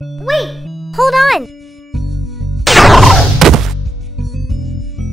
Wait! Hold on!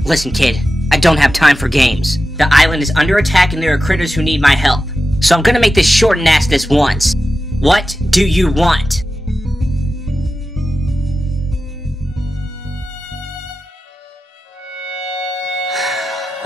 Listen, kid, I don't have time for games. The island is under attack and there are critters who need my help. So I'm gonna make this short and ask this once. What do you want?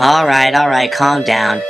alright, alright, calm down.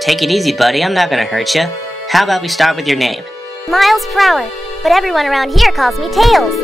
Take it easy, buddy, I'm not gonna hurt you. How about we start with your name? Miles Prower, but everyone around here calls me Tails.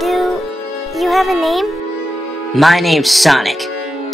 Do you have a name? My name's Sonic.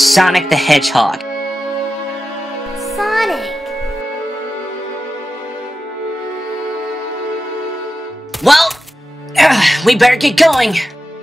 Sonic the Hedgehog. Sonic. Well, we better get going.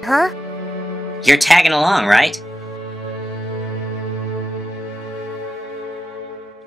Huh? You're tagging along, right?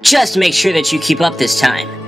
Just make sure that you keep up this time.